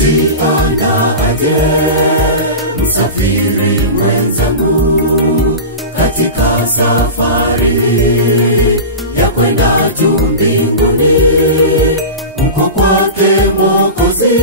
wasemaje msafiri mwenzangu katika safari ya kwenda juu mbinguni. Uko kwake mwokozi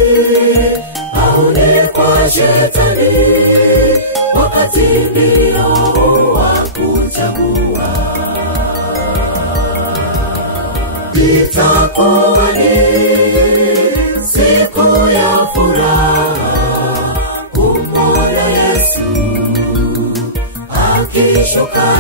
au kwa shetani wakati ndio wa kuchagua. Itakuwa ni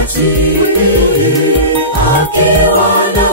chini akiwa na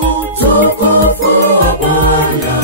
utukufu wa bwana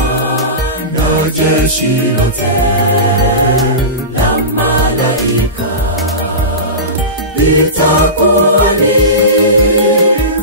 na jeshi lote la malaika. Itakuwa ni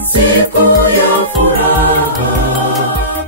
siku ya furaha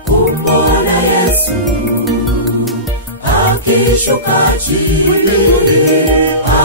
kumwona yesu akishuka chini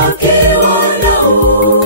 akiwa na utukufu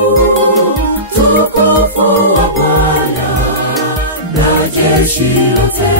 jeshi lote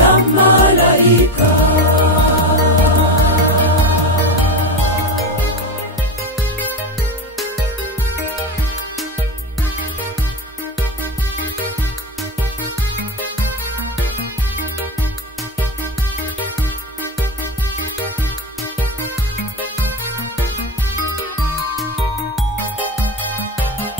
la malaika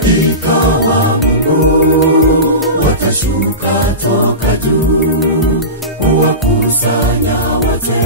malaika wa Mungu watashuka toka juu kuwakusanya wote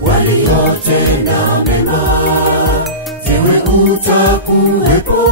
waliotenda mema. jiwe utakuwepo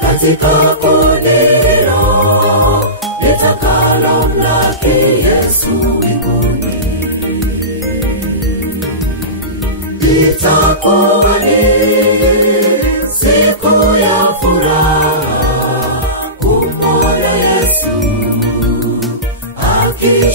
katika kundi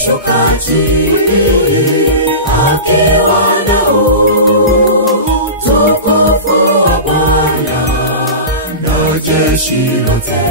akishuka chini akiwa na utukufu wa Bwana na jeshi lote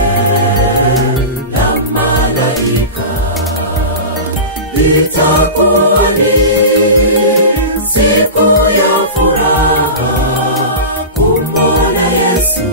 la malaika. Itakuwa ni siku ya furaha kumwona Yesu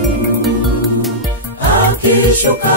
akishuka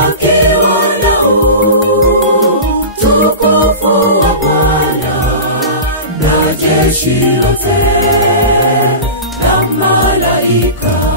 akiwa na utukufu wa Bwana na jeshi lote la malaika.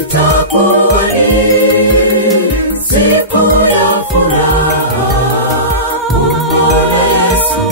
Itakuwa siku ya furaha. Kumwona Yesu.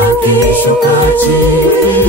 Akishuka chini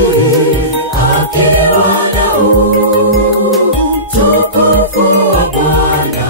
akiwa na utukufu wa Bwana.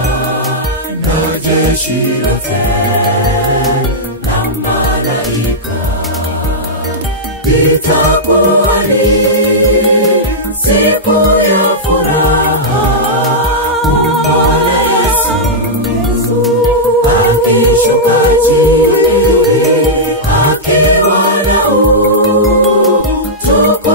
Na jeshi lote la malaika. Itakuwa